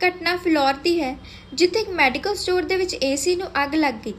ਘਟਨਾ ਫਲੋਰ ਦੀ ਹੈ, ਜਿੱਥੇ ਇੱਕ ਮੈਡੀਕਲ ਸਟੋਰ ਦੇ ਵਿੱਚ ਏਸੀ ਨੂੰ ਅੱਗ ਲੱਗ ਗਈ।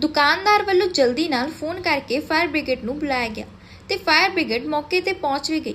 ਦੁਕਾਨਦਾਰ ਵੱਲੋਂ ਜਲਦੀ ਨਾਲ ਫੋਨ ਕਰਕੇ ਫਾਇਰ ਬ੍ਰਿਗੇਡ ਨੂੰ ਬੁਲਾਇਆ ਗਿਆ ਤੇ ਫਾਇਰ ਬ੍ਰਿਗੇਡ ਮੌਕੇ ਤੇ ਪਹੁੰਚ ਵੀ ਗਈ,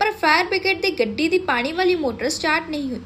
ਪਰ ਫਾਇਰ ਬ੍ਰਿਗੇਡ ਦੀ ਗੱਡੀ ਦੀ ਪਾਣੀ ਵਾਲੀ ਮੋਟਰ ਸਟਾਰਟ ਨਹੀਂ ਹੋਈ।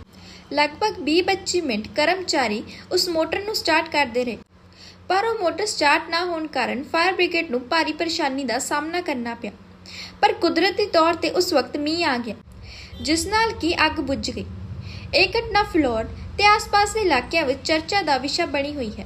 ਲਗਭਗ 20-25 ਮਿੰਟ ਕਰਮਚਾਰੀ ਉਸ ਮੋਟਰ ਨੂੰ ਸਟਾਰਟ ਕਰਦੇ ਰਹੇ, ਪਰ ਉਹ ਮੋਟਰ ਸਟਾਰਟ ਨਾ ਹੋਣ ਕਾਰਨ ਫਾਇਰ ਬ੍ਰਿਗੇਡ ਨੂੰ ਭਾਰੀ ਪਰੇਸ਼ਾਨੀ ਦਾ ਸਾਹਮਣਾ ਕਰਨਾ ਪਿਆ। ਪਰ ਕੁਦਰਤੀ ਤੌਰ ਤੇ ਉਸ ਵਕਤ ਮੀਂਹ ਆ ਗਿਆ, ਜਿਸ ਨਾਲ ਕਿ ਅੱਗ ਬੁੱਝ ਗਈ। ਇਹ ਘਟਨਾ ਫਲੋਰ ਤੇ ਆਸ-ਪਾਸ ਦੇ ਇਲਾਕਿਆਂ ਵਿੱਚ ਚਰਚਾ ਦਾ ਵਿਸ਼ਾ ਬਣੀ ਹੋਈ ਹੈ।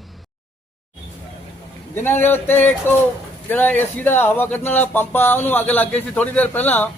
ਜਿਨ੍ਹਾਂ ਦੇ ਉੱਤੇ ਇੱਕ ਉਹ ਜਿਹੜਾ ਏਸੀ ਦਾ ਹਵਾ ਕੱਢਣ ਵਾਲਾ ਪੰਪ ਆ, ਉਹਨੂੰ ਅੱਗ ਲੱਗ ਗਈ ਸੀ ਥੋੜੀ ਦੇਰ ਪਹਿਲਾਂ।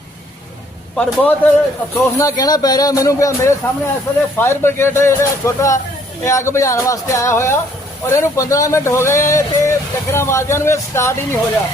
ਪਰ ਬਹੁਤ ਅਫਸੋਸ ਨਾਲ ਕਹਿਣਾ ਪੈ ਰਿਹਾ, ਮੈਨੂੰ ਵੀ ਮੇਰੇ ਸਾਹਮਣੇ ਇਸ ਵੇਲੇ ਫਾਇਰ ਬ੍ਰਿਗੇਡ ਜਿਹੜਾ ਛੋਟਾ ਇਹ ਅੱਗ ਬੁਝਾਉਣ ਵਾਸਤੇ ਆਇਆ ਹੋਇਆ। ਔਰ ਇਹਨੂੰ 15 ਮਿੰਟ ਹੋ ਗਏ ਤੇ ਟੱਕਰਾਂ ਮਾਰਦਿਆਂ ਨੂੰ ਇਹ ਸਟਾਰਟ ਹੀ ਨਹੀਂ ਹੋ ਰਿਹਾ।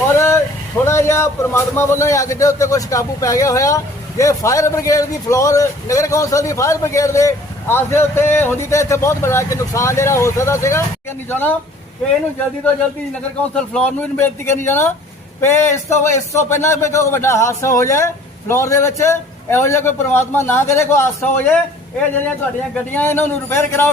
ਔਰ ਥੋੜਾ ਜਿਹਾ ਪ੍ਰਮਾਤਮਾ ਵੱਲੋਂ ਅੱਗ ਦੇ ਉੱਤੇ ਕੁਝ ਕਾਬੂ ਪੈ ਗਿਆ ਹੋਇਆ। ਜੇ ਫਾਇਰ ਬ੍ਰਿਗੇਡ ਦੀ ਫਲੋਰ, ਨਗਰ ਕੌਂਸਲ ਦੀ ਫਾਇਰ ਬ੍ਰਿਗੇਡ ਦੇ ਆਸ ਉੱਤੇ ਹੁੰਦੀ ਤਾਂ ਇੱਥੇ ਬਹੁਤ ਵੱਡਾ ਕਿ ਨੁਕਸਾਨ ਜਿਹੜਾ ਹੋ ਸਕਦਾ ਸੀਗਾ। ਕਰਨੀ ਚਾਹਣਾ ਕਿ ਇਹਨੂੰ ਜਲਦੀ ਤੋਂ ਜਲਦੀ ਨਗਰ ਕੌਂਸਲ ਫਲੋਰ ਨੂੰ ਬੇਨਤੀ ਕਰਨੀ ਚਾਹਣਾ ਕਿ ਇਸ ਤੋਂ ਇਸ ਤੋਂ ਪਹਿਲਾਂ ਵੀ ਕੋਈ ਵੱਡਾ ਹਾਦਸਾ ਹੋ ਜਾਏ ਫਲੋਰ ਦੇ ਵਿੱਚ, ਇਹੋ ਜਿਹਾ ਕੋਈ ਪ੍ਰਮਾਤਮਾ ਨਾ ਕਰੇ, ਕੋਈ ਹਾਦਸਾ ਹੋ ਜਾਏ, ਇਹ ਜਿਹੜੀਆਂ ਤੁਹਾਡੀਆਂ ਗੱਡੀਆਂ ਇਹਨਾਂ ਨੂੰ ਰਿਪੇਅਰ ਕਰਾਓ,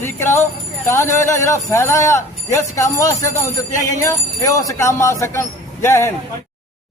ਠੀਕ ਕਰਾਓ, ਤਾਂ ਜੋ ਇਹਦਾ ਜਿਹੜਾ ਫਾਇਦਾ ਆ ਇਸ ਕੰਮ ਵਾਸਤੇ ਤੁਹਾਨੂੰ ਦਿੱਤੀਆਂ ਗਈਆਂ, ਇਹ ਉਸ ਕੰਮ ਆ ਸਕਣ। ਜੈ ਹਿੰਦ।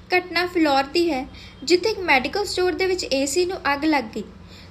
ਘਟਨਾ ਫਲੋਰ ਦੀ ਹੈ, ਜਿੱਥੇ ਇੱਕ ਮੈਡੀਕਲ ਸਟੋਰ ਦੇ ਵਿੱਚ ਏਸੀ ਨੂੰ ਅੱਗ ਲੱਗ ਗਈ।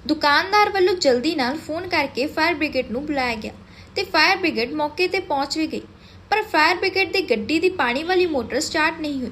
ਦੁਕਾਨਦਾਰ ਵੱਲੋਂ ਜਲਦੀ ਨਾਲ ਫੋਨ ਕਰਕੇ ਫਾਇਰ ਬ੍ਰਿਗੇਡ ਨੂੰ ਬੁਲਾਇਆ ਗਿਆ ਤੇ ਫਾਇਰ ਬ੍ਰਿਗੇਡ ਮੌਕੇ ਤੇ ਪਹੁੰਚ ਵੀ ਗਈ, ਪਰ ਫਾਇਰ ਬ੍ਰਿਗੇਡ ਦੀ ਗੱਡੀ ਦੀ ਪਾਣੀ ਵਾਲੀ ਮੋਟਰ ਸਟਾਰਟ ਨਹੀਂ ਹੋਈ।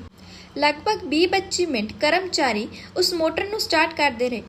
ਲਗਭਗ 20-25 ਮਿੰਟ ਕਰਮਚਾਰੀ ਉਸ ਮੋਟਰ ਨੂੰ ਸਟਾਰਟ ਕਰਦੇ ਰਹੇ,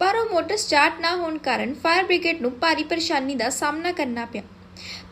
ਪਰ ਉਹ ਮੋਟਰ ਸਟਾਰਟ ਨਾ ਹੋਣ ਕਾਰਨ ਫਾਇਰ ਬ੍ਰਿਗੇਡ ਨੂੰ ਭਾਰੀ ਪਰੇਸ਼ਾਨੀ ਦਾ ਸਾਹਮਣਾ ਕਰਨਾ ਪਿਆ।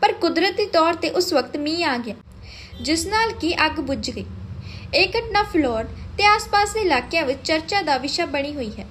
ਪਰ ਕੁਦਰਤੀ ਤੌਰ ਤੇ ਉਸ ਵਕਤ ਮੀਂਹ ਆ ਗਿਆ, ਜਿਸ ਨਾਲ ਕਿ ਅੱਗ ਬੁੱਝ ਗਈ। ਇਹ ਘਟਨਾ ਫਲੋਰ ਤੇ ਆਸ-ਪਾਸ ਦੇ ਇਲਾਕਿਆਂ ਵਿੱਚ ਚਰਚਾ ਦਾ ਵਿਸ਼ਾ ਬਣੀ ਹੋਈ ਹੈ।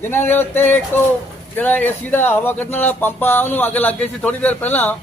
ਜਿਨ੍ਹਾਂ ਦੇ ਉੱਤੇ ਇੱਕ ਉਹ ਜਿਹੜਾ ਏਸੀ ਦਾ ਹਵਾ ਕੱਢਣ ਵਾਲਾ ਪੰਪ ਆ, ਉਹਨੂੰ ਅੱਗ ਲੱਗ ਗਈ ਸੀ ਥੋੜੀ ਦੇਰ ਪਹਿਲਾਂ।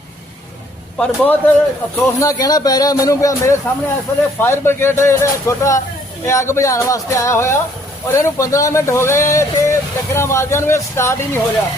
ਪਰ ਬਹੁਤ ਅਫਸੋਸ ਨਾਲ ਕਹਿਣਾ ਪੈ ਰਿਹਾ ਮੈਨੂੰ ਵੀ ਮੇਰੇ ਸਾਹਮਣੇ ਇਸ ਵੇਲੇ ਫਾਇਰ ਬ੍ਰਿਗੇਡ ਜਿਹੜਾ ਛੋਟਾ ਇਹ ਅੱਗ ਬੁਝਾਉਣ ਵਾਸਤੇ ਆਇਆ ਹੋਇਆ। ਔਰ ਇਹਨੂੰ 15 ਮਿੰਟ ਹੋ ਗਏ ਤੇ ਟੱਕਰਾਂ ਮਾਰਦਿਆਂ ਨੂੰ ਇਹ ਸਟਾਰਟ ਹੀ ਨਹੀਂ ਹੋ ਰਿਹਾ।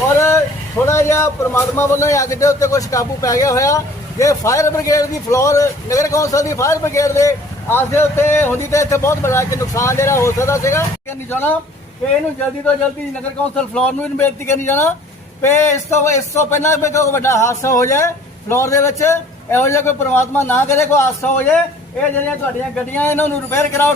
ਔਰ ਥੋੜਾ ਜਿਹਾ ਪ੍ਰਮਾਤਮਾ ਵੱਲੋਂ ਅੱਗ ਦੇ ਉੱਤੇ ਕੁਝ ਕਾਬੂ ਪੈ ਗਿਆ ਹੋਇਆ। ਜੇ ਫਾਇਰ ਬ੍ਰਿਗੇਡ ਦੀ ਫਲੋਰ ਨਗਰ ਕੌਂਸਲ ਦੀ ਫਾਇਰ ਬ੍ਰਿਗੇਡ ਦੇ ਆਸ ਉੱਤੇ ਹੁੰਦੀ ਤਾਂ ਇੱਥੇ ਬਹੁਤ ਵੱਡਾ ਕਿ ਨੁਕਸਾਨ ਜਿਹੜਾ ਹੋ ਸਕਦਾ ਸੀਗਾ। ਕਰਨੀ ਚਾਹਣਾ ਕਿ ਇਹਨੂੰ ਜਲਦੀ ਤੋਂ ਜਲਦੀ ਨਗਰ ਕੌਂਸਲ ਫਲੋਰ ਨੂੰ ਬੇਨਤੀ ਕਰਨੀ ਚਾਹਣਾ ਕਿ ਇਸ ਤੋਂ ਇਸ ਤੋਂ ਪਹਿਲਾਂ ਵੀ ਕੋਈ ਵੱਡਾ ਹਾਦਸਾ ਹੋ ਜਾਏ ਫਲੋਰ ਦੇ ਵਿੱਚ, ਇਹੋ ਜਿਹਾ ਕੋਈ ਪ੍ਰਮਾਤਮਾ ਨਾ ਕਰੇ, ਕੋਈ ਹਾਦਸਾ ਹੋ ਜਾਏ, ਇਹ ਜਿਹੜੀਆਂ ਤੁਹਾਡੀਆਂ ਗੱਡੀਆਂ ਇਹਨਾਂ ਨੂੰ ਰਿਪੇਅਰ ਕਰਾਓ,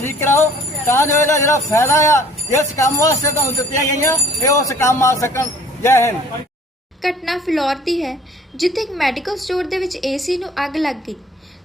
ਠੀਕ ਕਰਾਓ, ਤਾਂ ਜੋ ਇਹਦਾ ਜਿਹੜਾ ਫਾਇਦਾ ਆ, ਇਸ ਕੰਮ ਵਾਸਤੇ ਤੁਹਾਨੂੰ ਦਿੱਤੀਆਂ ਗਈਆਂ ਇਹ ਉਸ ਕੰਮ ਆ ਸਕਣ। ਜੈ ਹਿੰਦ। ਘਟਨਾ ਫਲੋਰ ਦੀ ਹੈ, ਜਿੱਥੇ ਇੱਕ ਮੈਡੀਕਲ ਸਟੋਰ ਦੇ ਵਿੱਚ ਏਸੀ ਨੂੰ ਅੱਗ ਲੱਗ ਗਈ।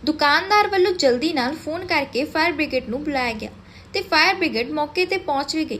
ਦੁਕਾਨਦਾਰ ਵੱਲੋਂ ਜਲਦੀ ਨਾਲ ਫੋਨ ਕਰਕੇ ਫਾਇਰ ਬ੍ਰਿਗੇਡ ਨੂੰ ਬੁਲਾਇਆ ਗਿਆ ਤੇ ਫਾਇਰ ਬ੍ਰਿਗੇਡ ਮੌਕੇ ਤੇ ਪਹੁੰਚ ਵੀ ਗਈ,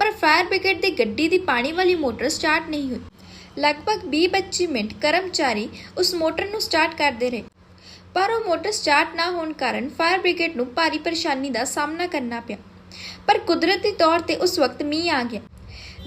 ਪਰ ਫਾਇਰ ਬ੍ਰਿਗੇਡ ਦੀ ਗੱਡੀ ਦੀ ਪਾਣੀ ਵਾਲੀ ਮੋਟਰ ਸਟਾਰਟ ਨਹੀਂ ਹੋਈ। ਲਗਭਗ 20-25 ਮਿੰਟ ਕਰਮਚਾਰੀ ਉਸ ਮੋਟਰ ਨੂੰ ਸਟਾਰਟ ਕਰਦੇ ਰਹੇ, ਪਰ ਉਹ ਮੋਟਰ ਸਟਾਰਟ ਨਾ ਹੋਣ ਕਾਰਨ ਫਾਇਰ ਬ੍ਰਿਗੇਡ ਨੂੰ ਭਾਰੀ ਪਰੇਸ਼ਾਨੀ ਦਾ ਸਾਹਮਣਾ ਕਰਨਾ ਪਿਆ। ਪਰ ਕੁਦਰਤੀ ਤੌਰ ਤੇ ਉਸ ਵਕਤ ਮੀਂਹ ਆ ਗਿਆ,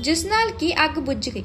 ਜਿਸ ਨਾਲ ਕਿ ਅੱਗ ਬੁੱਝ ਗਈ।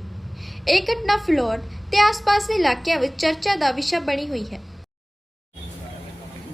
ਇਹ ਘਟਨਾ ਫਲੋਰ ਤੇ ਆਸ-ਪਾਸ ਦੇ ਇਲਾਕਿਆਂ ਵਿੱਚ ਚਰਚਾ ਦਾ ਵਿਸ਼ਾ ਬਣੀ ਹੋਈ ਹੈ।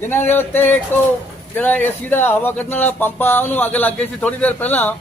ਜਿਨ੍ਹਾਂ ਦੇ ਉੱਤੇ ਇੱਕ ਉਹ ਜਿਹੜਾ ਏਸੀ ਦਾ ਹਵਾ ਕੱਢਣ ਵਾਲਾ ਪੰਪ ਆ, ਉਹਨੂੰ ਅੱਗ ਲੱਗ ਗਈ ਸੀ ਥੋੜੀ ਦੇਰ ਪਹਿਲਾਂ।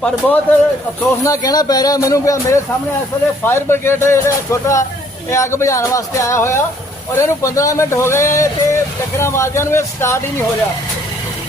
ਪਰ ਬਹੁਤ ਅਫਸੋਸ ਨਾਲ ਕਹਿਣਾ ਪੈ ਰਿਹਾ, ਮੈਨੂੰ ਵੀ ਮੇਰੇ ਸਾਹਮਣੇ ਇਸ ਵੇਲੇ ਫਾਇਰ ਬ੍ਰਿਗੇਡ ਜਿਹੜਾ ਛੋਟਾ ਇਹ ਅੱਗ ਬੁਝਾਉਣ ਵਾਸਤੇ ਆਇਆ ਹੋਇਆ। ਔਰ ਇਹਨੂੰ 15 ਮਿੰਟ ਹੋ ਗਏ ਤੇ ਟੱਕਰਾਂ ਮਾਰਦਿਆਂ ਨੂੰ ਇਹ ਸਟਾਰਟ ਹੀ ਨਹੀਂ ਹੋ ਰਿਹਾ।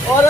ਔਰ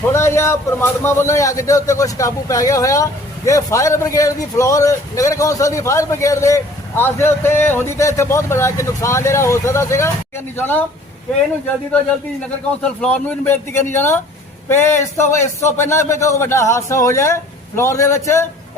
ਥੋੜਾ ਜਿਹਾ ਪ੍ਰਮਾਤਮਾ ਵੱਲੋਂ ਅੱਗ ਦੇ ਉੱਤੇ ਕੁਝ ਕਾਬੂ ਪੈ ਗਿਆ ਹੋਇਆ। ਜੇ ਫਾਇਰ ਬ੍ਰਿਗੇਡ ਦੀ ਫਲੋਰ ਨਗਰ ਕੌਂਸਲ ਦੀ ਫਾਇਰ ਬ੍ਰਿਗੇਡ ਦੇ ਆਸ ਉੱਤੇ ਹੁੰਦੀ ਤਾਂ ਇੱਥੇ ਬਹੁਤ ਵੱਡਾ ਕਿ ਨੁਕਸਾਨ ਜਿਹੜਾ ਹੋ ਸਕਦਾ ਸੀਗਾ। ਕਰਨੀ ਚਾਹਣਾ ਕਿ ਇਹਨੂੰ ਜਲਦੀ ਤੋਂ ਜਲਦੀ ਨਗਰ ਕੌਂਸਲ ਫਲੋਰ ਨੂੰ ਬੇਨਤੀ ਕਰਨੀ ਚਾਹਣਾ ਕਿ ਇਸ ਤੋਂ ਇਸ ਤੋਂ ਪਹਿਲਾਂ ਵੀ ਕੋਈ ਵੱਡਾ ਹਾਦਸਾ ਹੋ ਜਾਏ ਫਲੋਰ ਦੇ ਵਿੱਚ,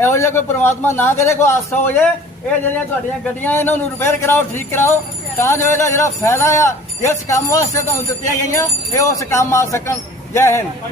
ਇਹੋ ਜਿਹਾ ਕੋਈ ਪ੍ਰਮਾਤਮਾ ਨਾ ਕਰੇ, ਕੋਈ ਹਾਦਸਾ ਹੋ ਜਾਏ, ਇਹ ਜਿਹੜੀਆਂ ਤੁਹਾਡੀਆਂ ਗੱਡੀਆਂ ਇਹਨਾਂ ਨੂੰ ਰਿਪੇਅਰ ਕਰਾਓ, ਠੀਕ ਕਰਾਓ, ਤਾਂ ਜੋ ਇਹਦਾ ਜਿਹੜਾ ਫਾਇਦਾ ਆ, ਇਸ ਕੰਮ ਵਾਸਤੇ ਤੁਹਾਨੂੰ ਦਿੱਤੀਆਂ ਗਈਆਂ, ਇਹ ਉਸ ਕੰਮ ਆ ਸਕਣ। ਜੈ ਹਿੰਦ।